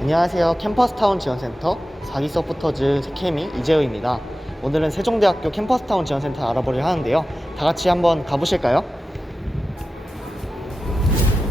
안녕하세요. 캠퍼스타운 지원센터 4기 서포터즈 세케미 이재우입니다. 오늘은 세종대학교 캠퍼스타운 지원센터 알아보려 하는데요. 다 같이 한번 가보실까요?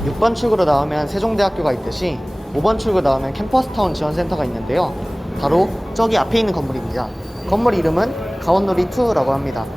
6번 출구로 나오면 세종대학교가 있듯이 5번 출구 나오면 캠퍼스타운 지원센터가 있는데요. 바로 저기 앞에 있는 건물입니다. 건물 이름은 가온놀이 2라고 합니다.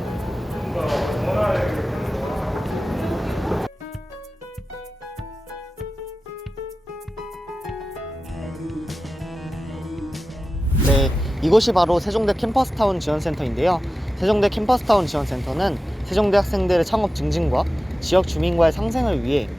이곳이 바로 세종대 캠퍼스타운 지원센터인데요. 세종대 캠퍼스타운 지원센터는 세종대 학생들의 창업 증진과 지역 주민과의 상생을 위해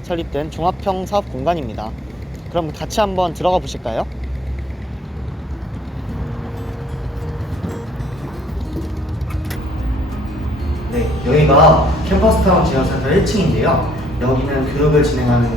설립된 종합형 사업 공간입니다. 그럼 같이 한번 들어가 보실까요? 네, 여기가 캠퍼스타운 지원센터 1층인데요. 여기는 교육을 진행하는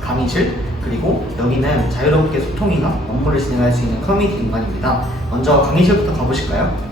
강의실, 그리고 여기는 자유롭게 소통이나 업무를 진행할 수 있는 커뮤니티 공간입니다. 먼저 강의실부터 가보실까요?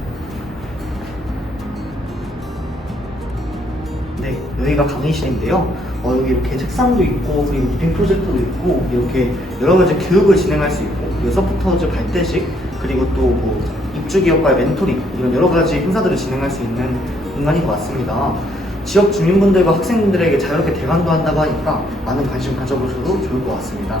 네, 여기가 강의실인데요. 어, 여기 이렇게 책상도 있고, 그리고 미팅 프로젝트도 있고, 이렇게 여러 가지 교육을 진행할 수 있고, 그리고 서포터즈 발대식, 그리고 또뭐 입주 기업과의 멘토링, 이런 여러 가지 행사들을 진행할 수 있는 공간인 것 같습니다. 지역 주민분들과 학생들에게 자유롭게 대관도 한다고 하니까 많은 관심 가져보셔도 좋을 것 같습니다.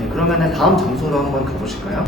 네, 그러면은 다음 장소로 한번 가보실까요?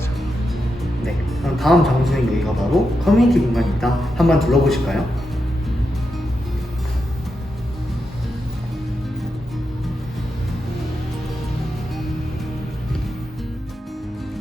네, 그럼 다음 장소는 여기가 바로 커뮤니티 공간입니다. 한번 둘러보실까요?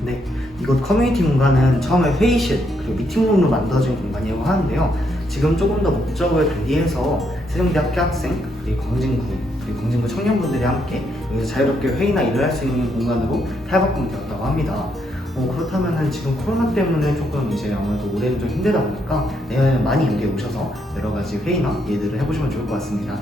네, 이곳 커뮤니티 공간은 처음에 회의실 그리고 미팅룸으로 만들어진 공간이라고 하는데요. 지금 조금 더 목적을 달리해서 세종대학교 학생 그리고 광진구 그리고 광진구 청년분들이 함께 여기서 자유롭게 회의나 일을 할 수 있는 공간으로 탈바꿈 되었다고 합니다. 어, 그렇다면 지금 코로나 때문에 조금 이제 아무래도 올해는 좀 힘들다 보니까 내년에는 많이 여기에 오셔서 여러 가지 회의나 일들을 해보시면 좋을 것 같습니다.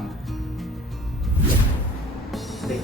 네.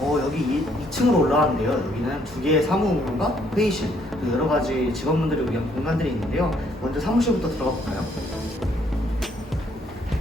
어, 여기 2, 층으로 올라왔는데요. 여기는 두 개의 사무공간과 회의실, 그리고 여러 가지 직원분들을 위한 공간들이 있는데요. 먼저 사무실부터 들어가 볼까요?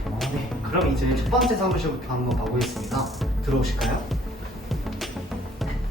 어, 네. 그럼 이제 첫 번째 사무실부터 한번 가보겠습니다. 들어오실까요?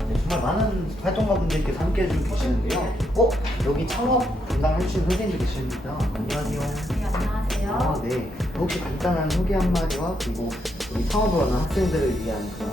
네, 정말 많은 활동가분들께서 함께 해주고 계시는데요. 어? 여기 창업 담당해주신 선생님도 계십니다. 안녕하세요. 네, 안녕하세요. 아, 네. 혹시 간단한 소개 한마디와 그리고 우리 창업을 하는 학생들을 위한 그런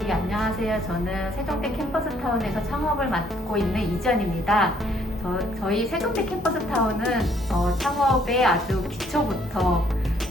네, 안녕하세요. 저는 세종대 캠퍼스타운에서 창업을 맡고 있는 이지연입니다. 저, 저희 세종대 캠퍼스타운은 어, 창업의 아주 기초부터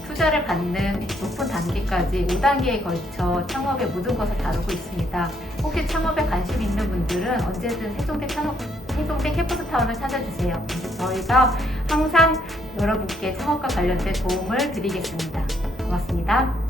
투자를 받는 높은 단계까지 5단계에 걸쳐 창업의 모든 것을 다루고 있습니다. 혹시 창업에 관심 있는 분들은 언제든 세종대 창업, 세종대 캠퍼스타운을 찾아주세요. 저희가 항상 여러분께 창업과 관련된 도움을 드리겠습니다. 고맙습니다.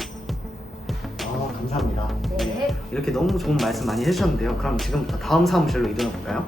아, 감사합니다. 네. 이렇게 너무 좋은 말씀 많이 해주셨는데요. 그럼 지금부터 다음 사무실로 이동해 볼까요?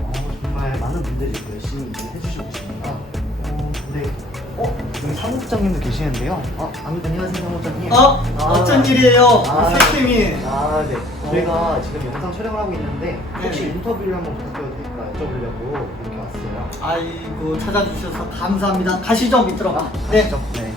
어, 정말 많은 분들이 열심히 일을 해주시고 계십니다. 어, 근데 어 여기 사무국장님도 계시는데요. 어, 안- 안녕하세요 사무국장님. 어? 아, 어쩐 일이에요? 아, 세팀이 아, 네. 저희가 지금 영상 촬영을 하고 있는데 혹시 네. 인터뷰를 한번 부탁드려도 될까 여쭤보려고 이렇게 왔어요. 아이고 찾아주셔서 감사합니다. 가시죠 밑으로. 네. 아시죠? 네.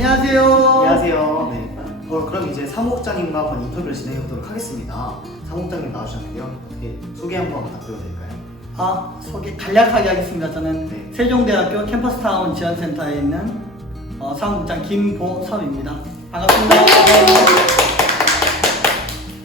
안녕하세요. 안녕하세요. 네. 어, 그럼 이제 사무국장님과 한번 인터뷰를 진행해 보도록 하겠습니다. 사무국장님 나와주셨는데요. 어떻게 소개 한번 부탁드려도 될까요? 아 소개 간략하게 하겠습니다. 저는 네. 세종대학교 캠퍼스타운 지원센터에 있는 어, 사무국장 김보섭입니다. 반갑습니다.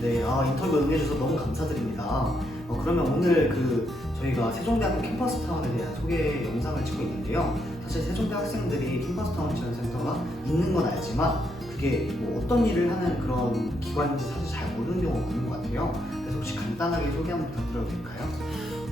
네, 아, 인터뷰 응해주셔서 너무 감사드립니다. 어, 그러면 오늘 그 저희가 세종대학교 캠퍼스타운에 대한 소개 영상을 찍고 있는데요. 사실 세종대 학생들이 캠퍼스타운 지원센터가 있는 건 알지만 그게 뭐 어떤 일을 하는 그런 기관인지 사실 잘 모르는 경우가 많은 것 같아요. 그래서 혹시 간단하게 소개 한번 부탁드려도 될까요?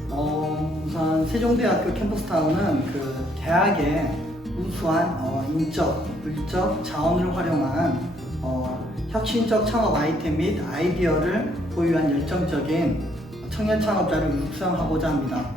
어, 우선 세종대학교 캠퍼스타운은 그 대학의 우수한 어, 인적, 물적 자원을 활용한 어, 혁신적 창업 아이템 및 아이디어를 보유한 열정적인 청년 창업자를 육성하고자 합니다.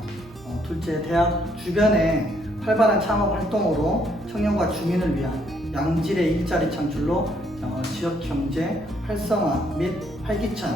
어, 둘째, 대학 주변에 활발한 창업 활동으로 청년과 주민을 위한 양질의 일자리 창출로 어, 지역 경제 활성화 및 활기찬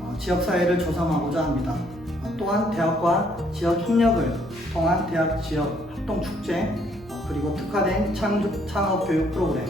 어, 지역 사회를 조성하고자 합니다. 어, 또한 대학과 지역 협력을 통한 대학 지역 합동 축제 어, 그리고 특화된 창, 창업 교육 프로그램,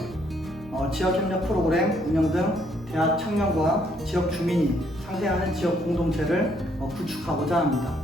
어, 지역 협력 프로그램 운영 등 대학 청년과 지역 주민이 상생하는 지역 공동체를 어, 구축하고자 합니다.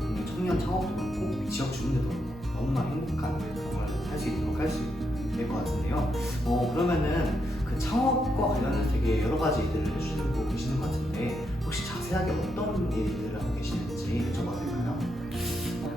음, 청년 창업도 그렇고 지역 주민들도 너무나 행복한 걸할수 있도록 할 수 될 것 같은데요. 어, 그러면은 그 창업과 관련해서 되게 여러 가지 일들을 해주시고 계시는 것 같은데 혹시 자세하게 어떤 일들을 하고 계시는지 여쭤봐도 될까요?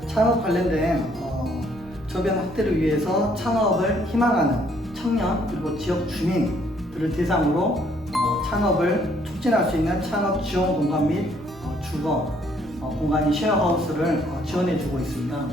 창업 관련된 어, 저변 확대를 위해서 창업을 희망하는 청년 그리고 지역 주민들을 대상으로 어, 창업을 촉진할 수 있는 창업 지원 공간 및 어, 주거 어, 공간인 쉐어하우스를 어, 지원해주고 있습니다.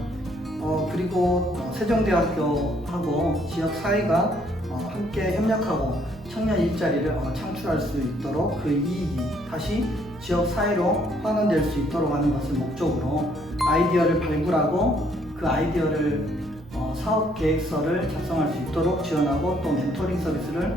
어, 그리고 어, 세종대학교하고 지역 사회가 어, 함께 협력하고 청년 일자리를 어, 창출할 수 있도록 그 이익이 다시 지역 사회로 환원될 수 있도록 하는 것을 목적으로 아이디어를 발굴하고 그 아이디어를 어, 사업 계획서를 작성할 수 있도록 지원하고 또 멘토링 서비스를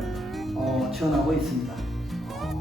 어, 지원하고 있습니다. 어,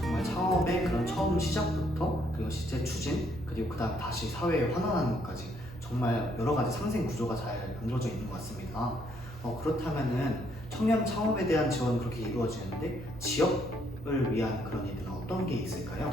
정말 창업의 그런 처음 시작부터 그리고 실제 추진 그리고 그다음 다시 사회에 환원하는 것까지 정말 여러 가지 상생 구조가 잘 만들어져 있는 것 같습니다. 어, 그렇다면은 청년 창업에 대한 지원은 그렇게 이루어지는데 지역을 위한 그런 일들은 어떤 게 있을까요?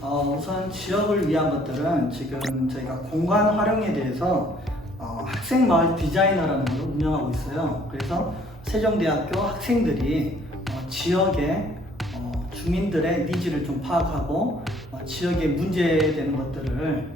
어, 우선 지역을 위한 것들은 지금 저희가 공간 활용에 대해서 어, 학생 마을 디자이너라는 걸 운영하고 있어요. 그래서 세종대학교 학생들이 어, 지역의 어, 주민들의 니즈를 좀 파악하고 어, 지역에 문제되는 것들을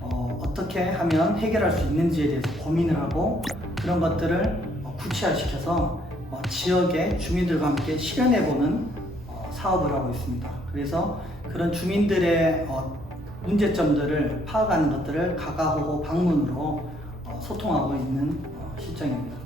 어, 어떻게 하면 해결할 수 있는지에 대해서 고민을 하고 그런 것들을 어, 구체화시켜서 어, 지역의 주민들과 함께 실현해보는 어, 사업을 하고 있습니다. 그래서 그런 주민들의 어, 문제점들을 파악하는 것들을 가가호호 방문으로 어, 소통하고 있는 어, 실정입니다.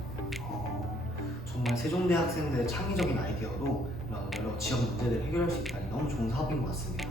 어, 정말 세종대 학생들의 창의적인 아이디어로 이런 여러 지역 문제들을 해결할 수 있다니 너무 좋은 사업인 것 같습니다.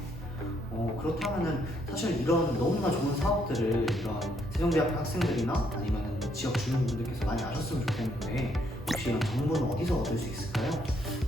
어, 그렇다면은 사실 이런 너무나 좋은 사업들을 이런 세종대학교 학생들이나 아니면 지역 주민분들께서 많이 아셨으면 좋겠는데 혹시 이런 정보는 어디서 얻을 수 있을까요?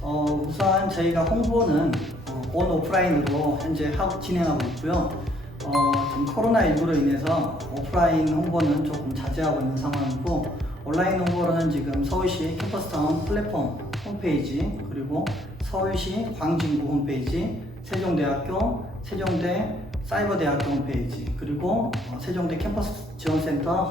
어, 우선 저희가 홍보는 어, 온 오프라인으로 현재 하고 진행하고 있고요. 어, 지금 코로나19로 인해서 오프라인 홍보는 조금 자제하고 있는 상황이고 온라인 홍보로는 지금 서울시 캠퍼스타운 플랫폼 홈페이지 그리고 서울시 광진구 홈페이지 세종대학교 세종대 사이버대학교 홈페이지 그리고 어, 세종대 캠퍼스 지원센터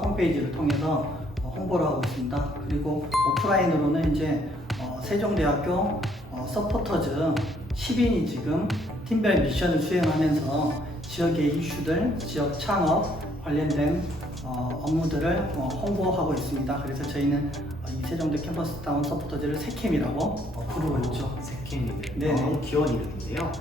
홈페이지를 통해서 어, 홍보를 하고 있습니다. 그리고 오프라인으로는 이제 어, 세종대학교 어, 서포터즈 10인이 지금 팀별 미션을 수행하면서 지역의 이슈들, 지역 창업 관련된 어, 업무들을 어, 홍보하고 있습니다. 그래서 저희는 어, 이 세종대 캠퍼스타운 서포터즈를 세캠이라고 어, 부르고 있죠. 세킴이들 네네. 너무 귀여운 이름인데요.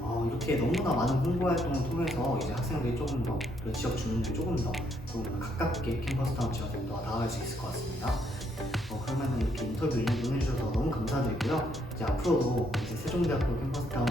어, 이렇게 너무나 많은 홍보 활동을 통해서 이제 학생들이 조금 더 그리고 지역 주민들이 조금 더 조금 더 가깝게 캠퍼스타운 지역센터와 나아갈 수 있을 것 같습니다. 어, 그러면 이렇게 인터뷰 응해주셔서 너무 감사드리고요. 이제 앞으로도 이제 세종대학교 캠퍼스타운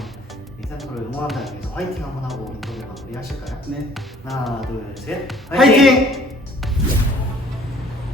이 센터를 응원한다는 의미에서 화이팅 한번 하고 인터뷰 마무리 하실까요? 네, 하나, 둘, 셋, 화이팅!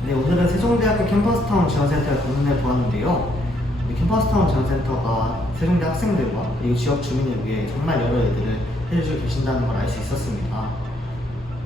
네, 오늘은 세종대학교 캠퍼스타운 지원센터에 방문해 보았는데요. 이 캠퍼스타운 지원센터가 세종대 학생들과 그리고 지역 주민을 위해 정말 여러 일들을 해주고 계신다는 걸 알 수 있었습니다.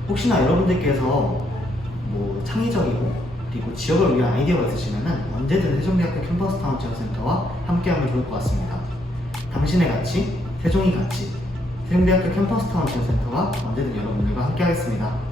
혹시나 여러분들께서 뭐 창의적이고 그리고 지역을 위한 아이디어가 있으시면 언제든 세종대학교 캠퍼스타운 지원센터와 함께하면 좋을 것 같습니다. 당신의 가치, 세종이 가치, 세종대학교 캠퍼스 타운 지원센터가 언제든 여러분들과 함께하겠습니다.